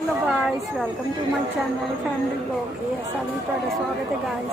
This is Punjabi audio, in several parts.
Hello guys welcome to my channel family blog ਇਹ ਹੈ ਤੁਹਾਡਾ ਸਵਾਗਤ ਹੈ ਗਾਇਸ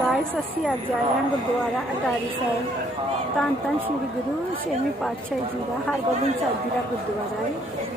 ਗਾਇਸ ਅਸੀਂ ਅੱਜ ਆਏ ਹਾਂ ਗੁਰਦੁਆਰਾ ਅਟਾਰੀ ਸਾਹਿਬ। ਧੰਨ ਧੰਨ ਸ਼੍ਰੀ ਗੁਰੂ ਛੇਵੇਂ ਪਾਤਸ਼ਾਹ ਜੀ ਦਾ, ਹਰਗੋਬਿੰਦ ਸਾਹਿਬ ਜੀ ਦਾ ਗੁਰਦੁਆਰਾ ਹੈ।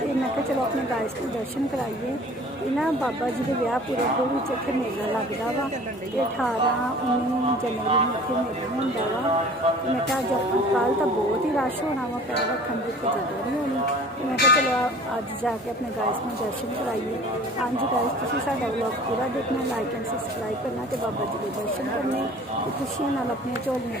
ਤੇ ਮੈਂ ਕਿਹਾ ਚਲੋ ਆਪਣੇ ਗਾਇਸ ਨੂੰ ਦਰਸ਼ਨ ਕਰਾਈਏ। ਇਹਨਾਂ ਬਾਬਾ ਜੀ ਦੇ ਵਿਆਹ ਪੂਰੇ ਦੇ ਵਿੱਚ ਇੱਥੇ ਮੇਲਾ ਲੱਗਦਾ ਵਾ ਤੇ 18 19 ਜਨਵਰੀ ਨੂੰ ਇੱਥੇ ਮੇਲਾ ਹੁੰਦਾ ਵਾ। ਤੇ ਮੈਂ ਕਿਹਾ ਅੱਜ ਕੱਲ੍ਹ ਤਾਂ ਬਹੁਤ ਹੀ ਰਸ਼ ਹੋਣਾ ਵਾ, ਪੈਰ ਰੱਖਣ ਦੀ ਕੋਈ ਜਗ੍ਹਾ ਨਹੀਂ ਹੋਣੀ। ਤੇ ਮੈਂ ਕਿਹਾ ਚਲੋ ਅੱਜ ਜਾ ਕੇ ਆਪਣੇ ਗਾਇਸ ਨੂੰ ਦਰਸ਼ਨ ਕਰਾਈਏ। ਹਾਂਜੀ ਗਾਇਸ ਤੁਸੀਂ ਸਾਡਾ ਵਲੌਗ ਪੂਰਾ ਦੇਖਣਾ ਲਾਈਕ ਐਂਡ ਸਬਸਕ੍ਰਾਈਬ ਕਰਨਾ ਤੇ ਬਾਬਾ ਜੀ ਦੇ ਦਰਸ਼ਨ ਕਰਨੇ। ਤੇ ਖੁਸ਼ੀਆਂ ਨਾਲ ਆਪਣੀਆਂ ਝੋਲੀਆਂ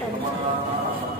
ਭਰਨੀਆਂ।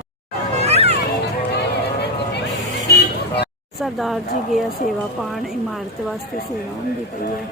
ਸਰਦਾਰ ਜੀ ਗਿਆ ਸੇਵਾ ਪਾਣ, ਇਮਾਰਤ ਵਾਸਤੇ ਸੇਵਾ ਹੁੰਦੀ ਪਈ ਹੈ।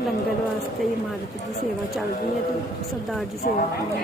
ਲੰਗਰ ਵਾਸਤੇ ਇਮਾਰਤ ਦੀ ਸੇਵਾ ਚੱਲਦੀ ਹੈ ਤੇ ਸਰਦਾਰ ਜੀ ਸੇਵਾ ਪਾਉਣ ਗਏ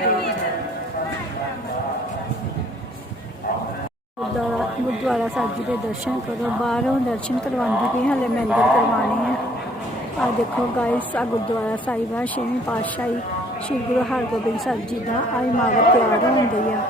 ਗੁਰਦੁਆਰਾ ਸਾਹਿਬ ਜੀ ਦੇ ਦਰਸ਼ਨ ਕਰੋ। ਬਾਹਰੋਂ ਦਰਸ਼ਨ ਕਰਵਾਉਂਦੀ ਪਈ ਹਲੇ ਮੈਂ ਅੰਦਰ ਕਰਵਾਉਣੇ ਆ ਆ ਦੇਖੋ ਗਾਇਸ ਆ ਗੁਰਦੁਆਰਾ ਸਾਹਿਬ ਆ, ਛੇਵੀਂ ਪਾਤਸ਼ਾਹੀ ਸ਼੍ਰੀ ਗੁਰੂ ਹਰਗੋਬਿੰਦ ਸਾਹਿਬ ਜੀ ਦਾ ਆ ਇਮਾਰਤ ਤਿਆਰ ਹੋਣ ਗਈ ਆ।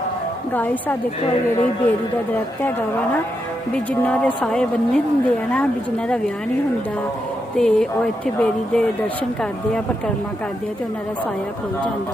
ਗਾਇਸ ਆ ਦੇਖੋ ਇਹ ਜਿਹੜੀ ਬੇਰੀ ਦਾ ਦਰਖਤ ਹੈਗਾ ਵਾ ਨਾ ਵੀ ਜਿਨ੍ਹਾਂ ਦੇ ਸਾਏ ਬੰਨੇ ਹੁੰਦੇ ਆ ਨਾ, ਵੀ ਜਿਨ੍ਹਾਂ ਦਾ ਵਿਆਹ ਨਹੀਂ ਹੁੰਦਾ, ਤੇ ਉਹ ਇੱਥੇ ਬੇਰੀ ਦੇ ਦਰਸ਼ਨ ਕਰਦੇ ਆ, ਪਰਕਰਮਾ ਕਰਦੇ ਆ ਤੇ ਉਹਨਾਂ ਦਾ ਸਾਇਆ ਖੁੱਲ ਜਾਂਦਾ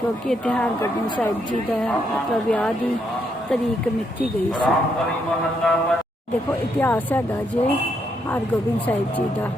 ਕਿਉਂਕਿ ਇੱਥੇ ਹਰਗੋਬਿੰਦ ਸਾਹਿਬ ਜੀ ਦਾ ਮਤਲਬ ਵਿਆਹ ਦੀ ਤਰੀਕ ਮਿੱਥੀ ਗਈ ਸੀ। ਦੇਖੋ, ਇਤਿਹਾਸ ਹੈਗਾ ਜੇ ਹਰਗੋਬਿੰਦ ਸਾਹਿਬ ਜੀ ਦਾ।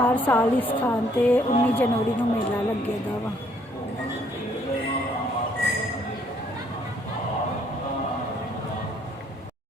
ਹਰ ਸਾਲ ਇਸ ਸਥਾਨ ਤੇ 19 ਜਨਵਰੀ ਨੂੰ ਮੇਲਾ ਲੱਗੇਗਾ ਵਾ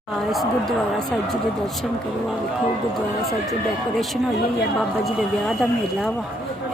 ਆ ਇਸ ਗੁਰਦੁਆਰਾ ਸਾਹਿਬ ਜੀ ਦੇ ਦਰਸ਼ਨ ਕਰੋ। ਆ ਵੇਖੋ ਗੁਰਦੁਆਰਾ ਸਾਹਿਬ ਦੀ ਡੈਕੋਰੇਸ਼ਨ ਹੋਈ ਹੋਈ ਹੈ ਬਾਬਾ ਜੀ ਦੇ ਵਿਆਹ ਦਾ ਮੇਲਾ ਵਾ।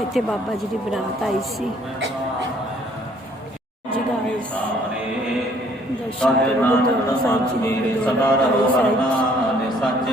ਇੱਥੇ ਬਾਬਾ ਜੀ ਦੀ ਬਰਾਤ ਆਈ ਸੀ। ਜੀ ਗਾਇਸ ਦਰਸ਼ਨ ਕਰੋ ਗੁਰਦੁਆਰਾ ਸਾਹਿਬ ਜੀ ਦੇ ਗੁਰਦੁਆਰਾ ਸਾਹਿਬ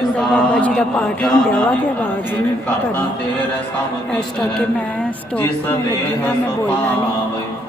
ਅੰਦਰ ਬਾਬਾ ਜੀ ਦਾ ਪਾਠ ਹੁੰਦਾ ਵਾ ਤੇ ਆਵਾਜ਼ ਨਹੀਂ ਕਰਨੀ। ਇਸ ਕਰਕੇ ਮੈਂ ਸਟਾਪ ਲੱਗੀ ਹਾਂ ਮੈਂ ਬੋਲਣਾ ਨਹੀਂ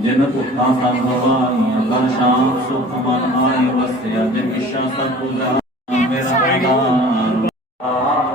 ਜਿਨ ਭੁੱਖਾਂ ਸੰਭਵਾਈਆਂ ਕਰ ਸ਼ਾਮ ਸੁਖ ਮਨ ਆਏ ਵਸਿਆ ਜਿਨ ਵਿਸ਼ਾ ਸਤੁਲਾ ਮੇਰਾ ਨਾਮ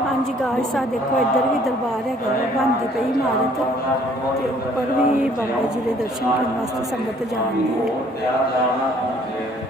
ਹਾਂਜੀ ਗਾਇਸ ਆ ਦੇਖੋ ਇੱਧਰ ਵੀ ਦਰਬਾਰ ਹੈਗਾ ਵਾ, ਬਣਦੀ ਪਈ ਇਮਾਰਤ ਤੇ ਉੱਪਰ ਵੀ ਬਾਬਾ ਜੀ ਦੇ ਦਰਸ਼ਨ ਕਰਨ ਵਾਸਤੇ ਸੰਗਤ ਜਾਂਦੀ ਹੈ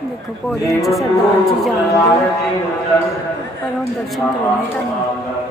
ਦੇਖੋ ਪੌੜੀਆਂ 'ਚ ਸਰਦਾਰ ਜੀ ਜਾਂਦੇ ਆ। ਪਰ ਹੁਣ ਦਰਸ਼ਨ ਕਰਾਉਣੇ ਤੁਹਾਨੂੰ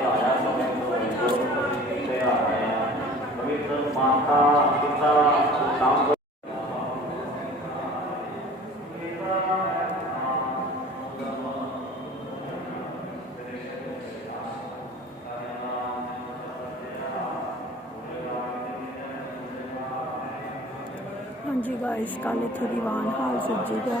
ਹਾਂਜੀ ਗਾਇਸ ਕੱਲ੍ਹ ਇੱਥੇ ਦੀਵਾਨ ਹਾਲ ਸੱਜੇਗਾ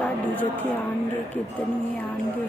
ਢਾਡੀ ਜਥੇ ਆਣਗੇ ਕੀਰਤਨੀਏ ਆਣਗੇ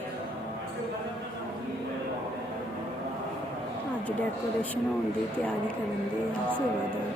ਅੱਜ ਡੈਕੋਰੇਸ਼ਨ ਹੋਣ ਦੀ ਤਿਆਰੀ ਕਰਨ ਦੇ ਆ ਸੇਵਾਦਾਰ।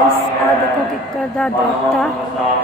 ਇਸ ਆ ਦੇਖੋ ਕਿੱਕਰ ਦਾ ਦਰਖਤ ਆ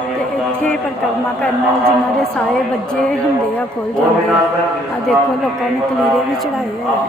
ਤੇ ਇੱਥੇ ਪਰਿਕਰਮਾ ਕਰਨ ਨਾਲ ਜਿਨ੍ਹਾਂ ਦੇ ਸਾਏ ਵੱਜੇ ਹੁੰਦੇ ਆ ਖੁੱਲ ਜਾਂਦੇ ਆ। ਆ ਦੇਖੋ, ਲੋਕਾਂ ਨੇ ਕਲੀਰੇ ਵੀ ਚੜਾਏ ਹੋਏ ਆ।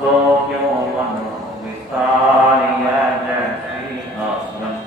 ਸੋ ਕਿਉ ਮਨ ਵਿਸਾਰੀਐ ਜੈ ਸ੍ਰੀ ਆਸਨ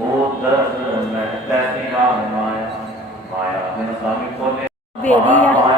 ਉਦਰ ਮੈਂ ਤੈਸੀ ਮਾਇਆ ਮਾਇਆ ਬਿਨ ਸਾਮੀ ਕੋਲੇ ਬੇਰੀ ਆ। ਇੱਥੇ ਵੀ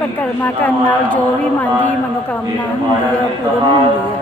ਪਰਿਕਰਮਾ ਕਰਨ ਨਾਲ ਜੋ ਵੀ ਮਨ ਦੀ ਮਨੋਕਾਮਨਾ ਹੁੰਦੀ ਆ ਉਹ ਪੂਰਨ ਹੁੰਦੀ ਆ।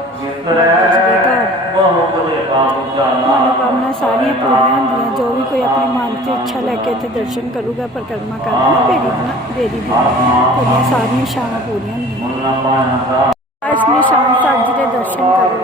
ਜਿਹਦੇ ਘਰ ਬਹੁ ਬਲੇ ਬਾਬੂ ਜਾਨਾ ਮਨੋਕਾਮਨਾ ਸਾਰੀਆਂ ਪੂਰੀਆਂ ਹੁੰਦੀਆਂ, ਜੋ ਵੀ ਕੋਈ ਆਪਣੀ ਮਨ 'ਚ ਇੱਛਾ ਲੈ ਕੇ ਇੱਥੇ ਦਰਸ਼ਨ ਕਰੂਗਾ, ਪਰਿਕਰਮਾ ਕਰਨਾ ਨਾ ਬੇਰੀ ਦੀ ਨਾ ਬੇਰੀ ਦੀ। ਉਹਦੀਆਂ ਸਾਰੀਆਂ ਇੱਛਾਵਾਂ ਪੂਰੀਆਂ ਹੁੰਦੀਆਂ। ਮੁੱਲਾ ਪਾਣਾ ਇਸ ਨਿਸ਼ਾਨ ਸਾਹਿਬ ਜੀ ਦੇ ਦਰਸ਼ਨ ਕਰੋ।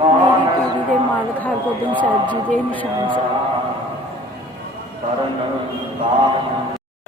ਮੇਰੀ ਪੀੜੀ ਦੇ ਮਾਲਕ ਹਰਗੋਬਿੰਦ ਸਾਹਿਬ ਜੀ ਦੇ ਨਿਸ਼ਾਨ ਸਾਹਿਬ।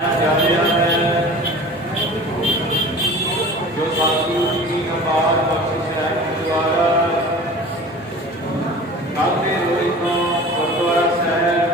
ਤਰਨ ਤਾਰਨ ਜੋ ਸਾਧੂ ਜੀ ਅਪਾਰ ਬਖਸ਼ਿਸ਼ ਹੈ ਦੁਆਰਾ ਕਾਤੇ ਹੋਈ ਤੋਂ ਗੁਰਦੁਆਰਾ ਸਾਹਿਬ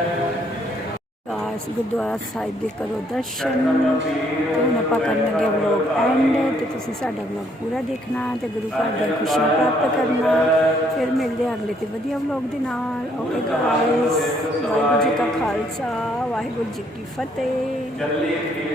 ਕਾਸ ਗੁਰਦੁਆਰਾ ਸਾਹਿਬ ਦੇ ਕਰੋ ਦਰਸ਼ਨ ਤੇ ਹੁਣ ਆਪਾਂ ਕਰਨ ਲੱਗੇ ਵਲੋਗ ਐਂਡ ਤੇ ਤੁਸੀਂ ਸਾਡਾ ਵਲੋਗ ਪੂਰਾ ਦੇਖਣਾ ਤੇ ਗੁਰੂ ਘਰ ਦੀਆਂ ਖੁਸ਼ੀਆਂ ਪ੍ਰਾਪਤ ਕਰਨਾ। ਫਿਰ ਮਿਲਦੇ ਹਾਂ ਅਗਲੇ ਤੇ। ਵਧੀਆ ਵਲੋਗ ਦੇ ਨਾਲ। ਓਕੇ ਗਾਇਸ ਵਾਹਿਗੁਰੂ ਜੀ ਕਾ ਖਾਲਸਾ, ਵਾਹਿਗੁਰੂ ਜੀ ਕੀ ਫਤਿਹ।